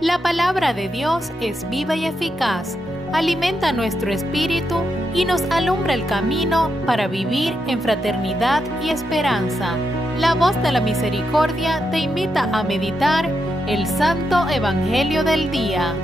La palabra de Dios es viva y eficaz, alimenta nuestro espíritu y nos alumbra el camino para vivir en fraternidad y esperanza. La voz de la misericordia te invita a meditar el Santo Evangelio del Día.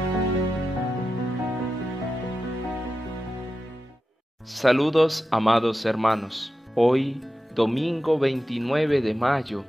Saludos amados hermanos. Hoy, domingo 29 de mayo,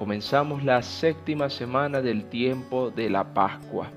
comenzamos la séptima semana del tiempo de la Pascua.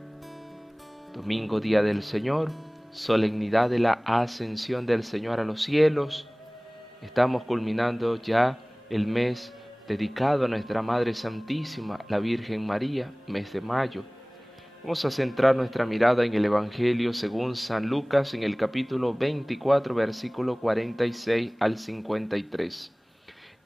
Domingo día del Señor, solemnidad de la ascensión del Señor a los cielos. Estamos culminando ya el mes dedicado a nuestra Madre Santísima, la Virgen María, mes de mayo. Vamos a centrar nuestra mirada en el Evangelio según San Lucas en el capítulo 24, versículo 46 al 53.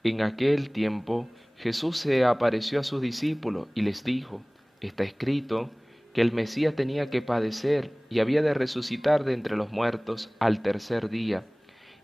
En aquel tiempo Jesús se apareció a sus discípulos y les dijo, está escrito que el Mesías tenía que padecer y había de resucitar de entre los muertos al tercer día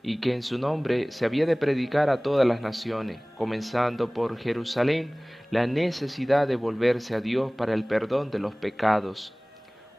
y que en su nombre se había de predicar a todas las naciones, comenzando por Jerusalén, la necesidad de volverse a Dios para el perdón de los pecados.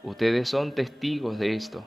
Ustedes son testigos de esto.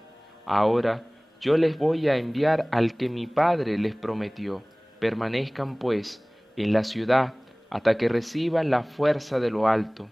Ahora yo les voy a enviar al que mi Padre les prometió. Permanezcan pues en la ciudad hasta que reciban la fuerza de lo alto.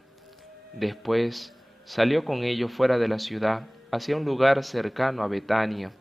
Después salió con ellos fuera de la ciudad, hacia un lugar cercano a Betania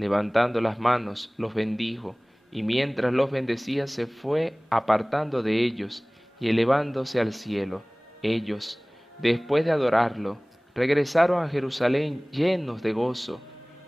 levantando las manos, los bendijo, y mientras los bendecía se fue apartando de ellos y elevándose al cielo. Ellos, después de adorarlo, regresaron a Jerusalén llenos de gozo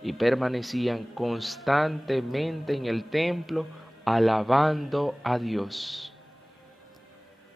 y permanecían constantemente en el templo alabando a Dios.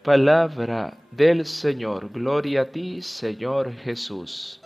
Palabra del Señor, gloria a ti, Señor Jesús.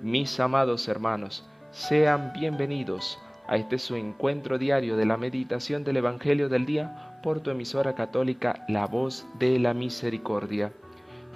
Mis amados hermanos, sean bienvenidos a este su encuentro diario de la meditación del Evangelio del día por tu emisora católica La Voz de la Misericordia.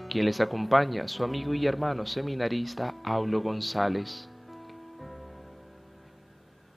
Quien les acompaña, su amigo y hermano seminarista Aulo González.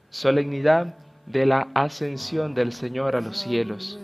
Solemnidad de la ascensión del Señor a los cielos.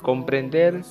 Comprender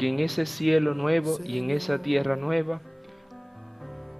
que en ese cielo nuevo y en esa tierra nueva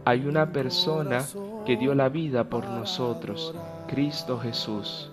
hay una persona que dio la vida por nosotros, Cristo Jesús.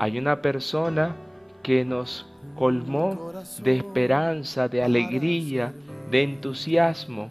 Hay una persona que nos colmó de esperanza, de alegría, de entusiasmo,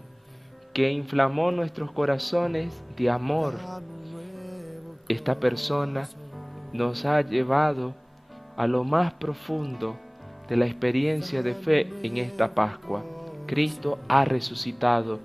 que inflamó nuestros corazones de amor. Esta persona nos ha llevado a lo más profundo de la experiencia de fe en esta Pascua. Cristo ha resucitado.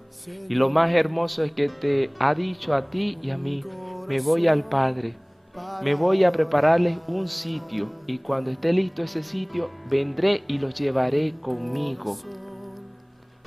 Y lo más hermoso es que te ha dicho a ti y a mí, me voy al Padre, me voy a prepararles un sitio y cuando esté listo ese sitio, vendré y los llevaré conmigo,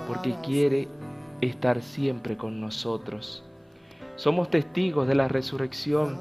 porque quiere estar siempre con nosotros. Somos testigos de la resurrección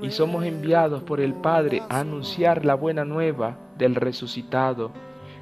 y somos enviados por el Padre a anunciar la buena nueva del resucitado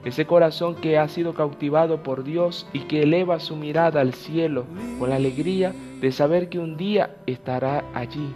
ese corazón que ha sido cautivado por Dios y que eleva su mirada al cielo con la alegría de saber que un día estará allí,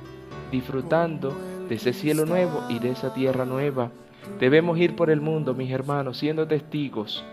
disfrutando de ese cielo nuevo y de esa tierra nueva. Debemos ir por el mundo, mis hermanos, siendo testigos,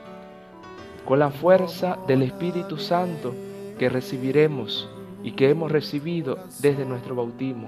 con la fuerza del Espíritu Santo que recibiremos y que hemos recibido desde nuestro bautismo.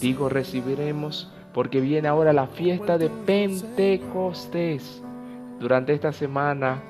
Digo recibiremos porque viene ahora la fiesta de Pentecostés durante esta semana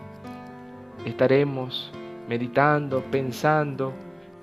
estaremos meditando, pensando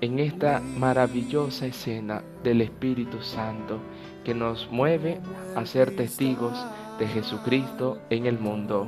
en esta maravillosa escena del Espíritu Santo que nos mueve a ser testigos de Jesucristo en el mundo.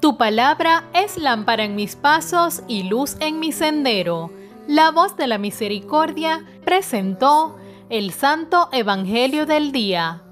Tu palabra es lámpara en mis pasos y luz en mi sendero. La voz de la misericordia presentó el Santo Evangelio del Día.